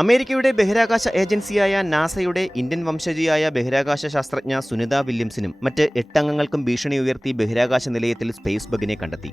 അമേരിക്കയുടെ ബഹിരാകാശ ഏജൻസിയായ നാസയുടെ ഇന്ത്യൻ വംശജിയായ ബഹിരാകാശ ശാസ്ത്രജ്ഞ സുനിത വില്യംസിനും മറ്റ് എട്ടംഗങ്ങൾക്കും ഭീഷണി ഉയർത്തി ബഹിരാകാശ നിലയത്തിൽ സ്പേസ് ബഗിനെ കണ്ടെത്തി.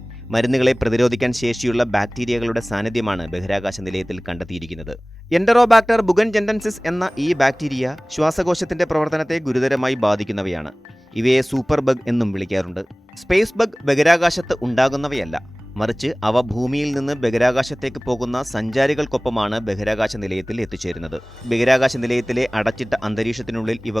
മരുന്നുകളെ പ്രതിരോധിക്കാൻ ശേഷിയുള്ള ബാക്ടീരിയകളുടെ സാന്നിധ്യമാണ് ബഹിരാകാശ നിലയത്തിൽ കണ്ടെത്തിയിരിക്കുന്നത്. എൻഡറോബാക്ടർ ബുഗൻ ജെൻഡൻസിസ് എന്ന ഈ ബാക്ടീരിയ ശ്വാസകോശത്തിന്റെ പ്രവർത്തനത്തെ ഗുരുതരമായി ബാധിക്കുന്നവയാണ്. ഇവയെ സൂപ്പർ ബഗ് എന്നും വിളിക്കാറുണ്ട്. സ്പേസ് ബഗ് ബഹിരാകാശത്ത് ഉണ്ടാകുന്നവയല്ല. മറിച്ച് അവ ഭൂമിയിൽ നിന്ന് ബഹിരാകാശത്തേക്ക് പോകുന്ന സഞ്ചാരികൾക്കൊപ്പമാണ് ബഹിരാകാശ നിലയത്തിൽ എത്തിച്ചേരുന്നത്. ബഹിരാകാശ നിലയത്തിലെ അടച്ചിട്ട അന്തരീക്ഷത്തിനുള്ളിൽ ഇവ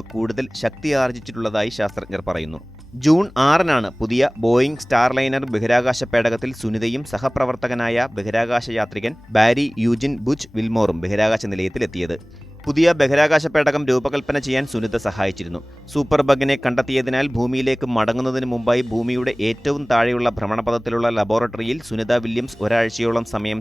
കൂടുതൽ ശക്തി ആർജിച്ചിട്ടുള്ളതായി ശാസ്ത്രജ്ഞർ പറയുന്നു. ജൂൺ ആറിനാണ് പുതിയ ബോയിംഗ് സ്റ്റാർലൈനർ ബഹിരാകാശ പേടകത്തിൽ സുനിതയും സഹപ്രവർത്തകനായ ബഹിരാകാശ യാത്രികൻ ബാരി യൂജിൻ ബുച്ച് വിൽമോറും ബഹിരാകാശ നിലയത്തിലെത്തിയത് പുതിയ ബഹിരാകാശ പേടകം രൂപകൽപ്പന ചെയ്യാൻ സുനിത സഹായിച്ചിരുന്നു. സൂപ്പർ ബഗിനെ കണ്ടെത്തിയതിനാൽ ഭൂമിയിലേക്ക് മടങ്ങുന്നതിന് മുമ്പായി ഭൂമിയുടെ ഏറ്റവും താഴെയുള്ള ഭ്രമണപഥത്തിലുള്ള ലബോറട്ടറിയിൽ സുനിത വില്യംസ് ഒരാഴ്ചയോളം സമയം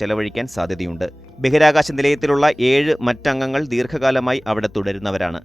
ചെലവഴിക്കാൻ സാധ്യതയുണ്ട്. ബഹിരാകാശ നിലയത്തിലുള്ള ഏഴ് മറ്റംഗങ്ങൾ ദീർഘകാലമായി അവിടെ തുടരുന്നവരാണ്.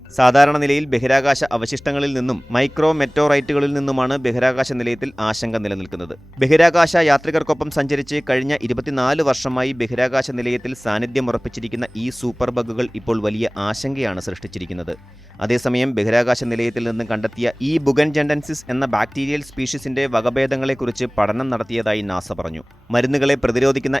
സാധാരണ നിലയിൽ ബഹിരാകാശ അവശിഷ്ടങ്ങളിൽ നിന്നും മൈക്രോ മെറ്റോറൈറ്റുകളിൽ നിന്നുമാണ് ബഹിരാകാശ നിലയത്തിൽ ആശങ്ക നിലനിൽക്കുന്നത്. ബഹിരാകാശ യാത്രികർക്കൊപ്പം സഞ്ചരിച്ച് കഴിഞ്ഞ ഇരുപത്തിനാല് വർഷമായി ബഹിരാകാശ നിലയത്തിൽ സാന്നിധ്യം ഉറപ്പിച്ചിരിക്കുന്ന ഈ സൂപ്പർ ബഗുകൾ ഇപ്പോൾ വലിയ ആശങ്കയാണ് സൃഷ്ടിച്ചിരിക്കുന്നത്. അതേസമയം ബഹിരാകാശ നിലയത്തിൽ നിന്ന് കണ്ടെത്തിയ ഈ ബുഗൻ ജെൻഡൻസിസ് എന്ന ബാക്ടീരിയൽ സ്പീഷീസിന്റെ വകഭേദങ്ങളെക്കുറിച്ച് പഠനം നടത്തിയതായി നാസ പറഞ്ഞു. മരുന്നുകളെ പ്രതിരോധിക്കുന്ന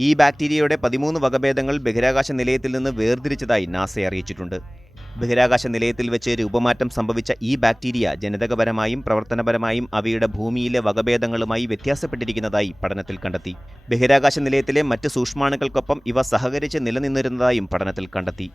ഈ ബാക്ടീരിയയുടെ പതിമൂന്ന് വകഭേദങ്ങൾ ബഹിരാകാശ നിലയത്തിൽ നിന്ന് വേർതിരിച്ചതായി നാസ അറിയിച്ചിട്ടുണ്ട്. ബഹിരാകാശ നിലയത്തിൽ വെച്ച് രൂപമാറ്റം സംഭവിച്ച ഈ ബാക്ടീരിയ ജനിതകപരമായും പ്രവർത്തനപരമായും അവയുടെ ഭൂമിയിലെ വകഭേദങ്ങളുമായി വ്യത്യാസപ്പെട്ടിരിക്കുന്നതായി പഠനത്തിൽ കണ്ടെത്തി. ബഹിരാകാശ നിലയത്തിലെ മറ്റ് സൂക്ഷ്മാണുക്കൾക്കൊപ്പം ഇവ സഹകരിച്ച് നിലനിന്നിരുന്നതായും പഠനത്തിൽ കണ്ടെത്തി.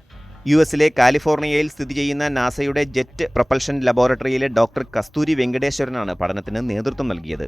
യു എസിലെ കാലിഫോർണിയയിൽ സ്ഥിതി ചെയ്യുന്ന നാസയുടെ ജെറ്റ് പ്രപ്പൽഷൻ ലബോറട്ടറിയിലെ ഡോക്ടർ കസ്തൂരി വെങ്കടേശ്വരനാണ് പഠനത്തിന് നേതൃത്വം നൽകിയത്.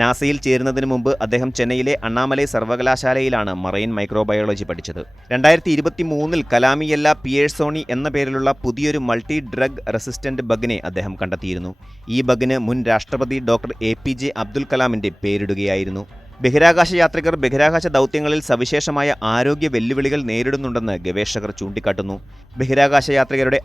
നാസയിൽ ചേരുന്നതിന് മുമ്പ് അദ്ദേഹം ചെന്നൈയിലെ അണ്ണാമലൈ സർവകലാശാലയിലാണ് മറൈൻ മൈക്രോബയോളജി പഠിച്ചത്. രണ്ടായിരത്തി ഇരുപത്തി മൂന്നിൽ കലാമിയല്ല പിയേഴ്സോണി എന്ന പേരിലുള്ള പുതിയൊരു മൾട്ടി ഡ്രഗ് റെസിസ്റ്റന്റ് ബഗിനെ അദ്ദേഹം കണ്ടെത്തിയിരുന്നു. ഈ ബഗിന് മുൻ രാഷ്ട്രപതി doctor A P J Abdul കലാമിന്റെ പേരിടുകയായിരുന്നു. ബഹിരാകാശ യാത്രികർ ബഹിരാകാശ ദൗത്യങ്ങളിൽ സവിശേഷമായ ആരോഗ്യ വെല്ലുവിളികൾ നേരിടുന്നുണ്ടെന്ന് ഗവേഷകർ ചൂണ്ടിക്കാട്ടുന്നു. ബഹിരാകാശ യാത്രികരുടെ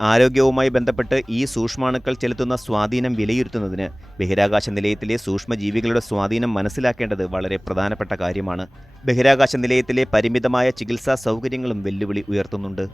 ആരോഗ്യവുമായി ബന്ധപ്പെട്ട് ഈ സൂക്ഷ്മാണുക്കൾ ചെലുത്തുന്ന സ്വാധീനം വിലയിരുത്തുന്നതിന് ബഹിരാകാശ നിലയത്തിലെ സൂക്ഷ്മജീവികളുടെ സ്വാധീനം മനസ്സിലാക്കേണ്ടത് വളരെ പ്രധാനപ്പെട്ട കാര്യമാണ്. ബഹിരാകാശ നിലയത്തിലെ പരിമിതമായ ചികിത്സാ സൗകര്യങ്ങളും വെല്ലുവിളി ഉയർത്തുന്നുണ്ട്.